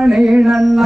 நானே நன்னா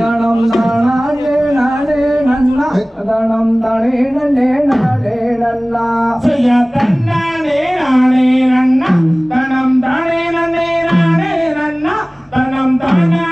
தடம் தானே நானே நன்னா தடம் தானே நன்னே நானே நன்னா. செய்ய தன்னானே நானே நன்னா தனம் தானே நன்னே நானே நன்னா தனம் தானா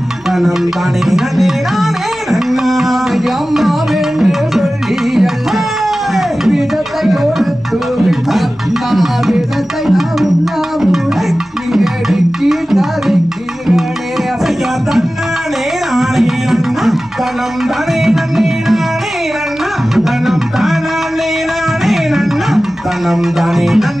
தனம் தானே நன்னே நானே நன்னா. தனம் தானே நானே நன்னா. தனம் தானே நன்னே.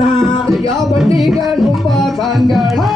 சாங்கனா யாவட்டிகளும் பாசாங்கனா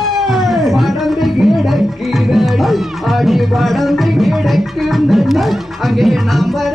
படந்து கிடக்கிறேன் அடி படந்து கிடக்கின்றன. அங்கே நாம் வர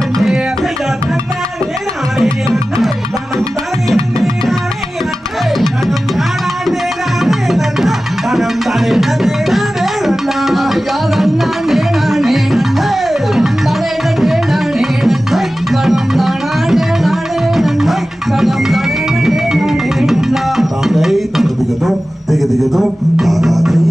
Dito, go.